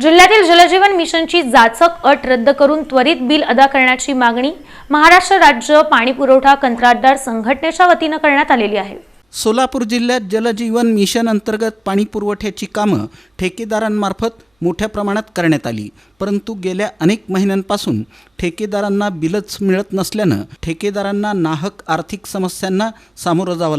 जिल्ह्यातील जलजीवन मिशनची जाचक अट रद्द करून त्वरित बिल अदा करण्याची मागणी महाराष्ट्र राज्य पाणीपुरवठा कंत्राटदार संघटनेच्या वतीनं करण्यात आलेली आहे. सोलापूर जिल्ह्यात जलजीवन मिशन अंतर्गत पाणी पुरवठ्याची कामं ठेकेदारांमार्फत मोठ्या प्रमाणात करण्यात आली. परंतु गेल्या अनेक महिन्यांपासून ठेकेदारांना बिलच मिळत नसल्यानं ठेकेदारांना नाहक आर्थिक समस्यांना सामोरं जावं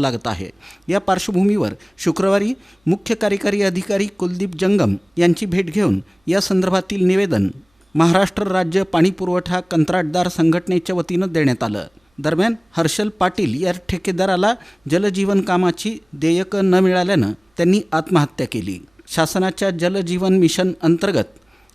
लागत आहे. या पार्श्वभूमीवर शुक्रवारी मुख्य कार्यकारी अधिकारी कुलदीप जंगम यांची भेट घेऊन या संदर्भातील निवेदन महाराष्ट्र राज्य पाणीपुरवठा कंत्राटदार संघटनेच्या वतीनं देण्यात आलं. दरम्यान हर्षल पाटील या ठेकेदाराला जलजीवन कामाची देयकं न मिळाल्यानं त्यांनी आत्महत्या केली. शासनाच्या जलजीवन मिशन अंतर्गत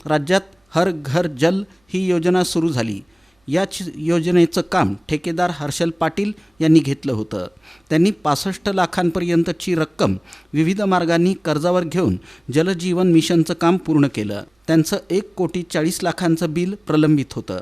राज्यात हर घर जल ही योजना सुरू झाली. याच योजनेचं काम ठेकेदार हर्षल पाटील यांनी घेतलं होतं. त्यांनी पासष्ट लाखांपर्यंतची रक्कम विविध मार्गांनी कर्जावर घेऊन जलजीवन मिशनचं काम पूर्ण केलं. त्यांचं एक कोटी चाळीस लाखांचं बिल प्रलंबित होतं.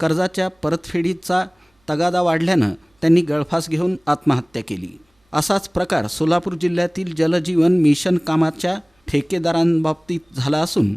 कर्जाच्या परतफेडीचा तगादा वाढल्यानं त्यांनी गळफास घेऊन आत्महत्या केली. असाच प्रकार सोलापूर जिल्ह्यातील जलजीवन मिशन कामाच्या ठेकेदारांबाबतीत झाला असून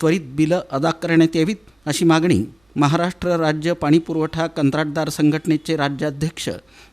त्वरित बिलं अदा करण्यात यावीत अशी मागणी महाराष्ट्र राज्य पाणीपुरवठा कंत्राटदार संघटनेचे राज्याध्यक्ष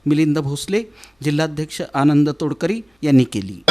मिलिंद भोसले जिल्हाध्यक्ष आनंद तोडकरी यांनी केली.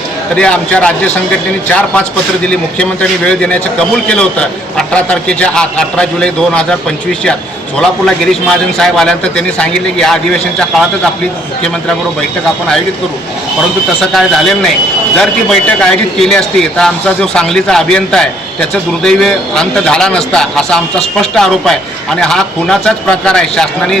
तरी आमच्या राज्य संघटनेने चार पाच पत्र दिली. मुख्यमंत्र्यांनी वेळ देण्याचं कबूल केलं होतं. अठरा तारखेच्या आत अठरा जुलै दोन हजार पंचवीसच्या आत सोलापूरला गिरीश महाजन साहेब आल्यानंतर त्यांनी सांगितले की या अधिवेशनाच्या काळातच आपली मुख्यमंत्र्यांबरोबर बैठक आपण आयोजित करू. परंतु तसं काय झालेलं नाही. जर ती बैठक आयोजित केली असती तर आमचा जो सांगलीचा अभियंता आहे त्याचं दुर्दैवी अंत झाला नसता असा आमचा स्पष्ट आरोप आहे. आणि हा खुनाचाच प्रकार आहे. शासनाने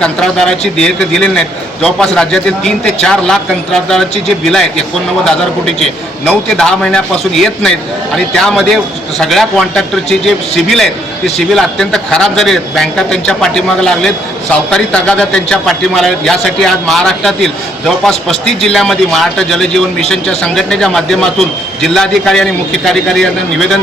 कंत्राटदाराची देयकं दिलेली नाहीत. जवळपास राज्यातील तीन ते चार लाख कंत्राटदाराची जे बिलं आहेत एकोणनव्वद हजार कोटीचे नऊ ते दहा महिन्यापासून येत नाहीत. आणि त्यामध्ये सगळ्या कॉन्ट्रॅक्टरचे जे सिबिल आहेत ते सिबिल अत्यंत खराब झाले आहेत. बँका त्यांच्या पाठीमागे लागलेत सावकारी तगादा त्यांच्या पाठीमागे आहेत यासाठी आज महाराष्ट्रातील जवळपास पस्तीस जिल्ह्यामध्ये महाराष्ट्र जलजीवन मिशनच्या संघटनेच्या माध्यमातून जिल्हाधिकारी आणि मुख्य कार्यकारी यांना निवेदन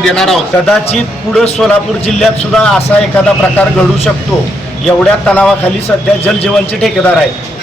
देणार आहोत. कदाचित पुढं सोलापूर जिल्ह्यात सुद्धा असा एखादा प्रकार घडू शकतो. एवढ्या तणावाखाली सध्या जलजीवनचे ठेकेदार आहेत.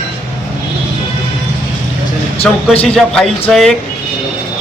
चौकशीच्या फाईलचं एक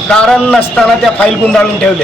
कारण नसताना त्या फाईल गुंडाळून ठेवले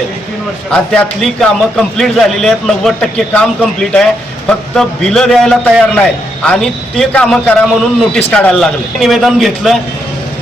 आणि त्यातली कामं कंप्लीट झालेली आहेत. नव्वद टक्के काम कंप्लीट आहे. फक्त बिलं द्यायला तयार नाही आणि ते कामं करा म्हणून नोटीस काढायला लागले. निवेदन घेतलं.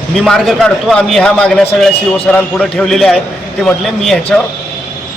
मी मार्ग काढतो. आम्ही ह्या मागण्या सगळ्या सीओ सरांपुढे ठेवलेल्या आहेत. ते म्हटले मी ह्याच्यावर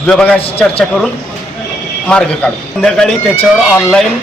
विभागाशी चर्चा करून मार्ग काढतो. संध्याकाळी त्याच्यावर ऑनलाईन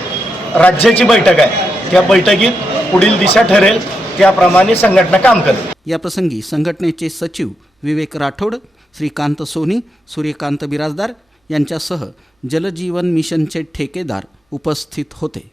राज्याची बैठक आहे. त्या बैठकीत पुढील दिशा ठरेल. त्याप्रमाणे संघटना काम करेल याप्रसंगी संघटनेचे सचिव विवेक राठोड श्रीकांत सोनी सूर्यकांत बिराजदार यांच्यासह जलजीवन मिशनचे ठेकेदार उपस्थित होते.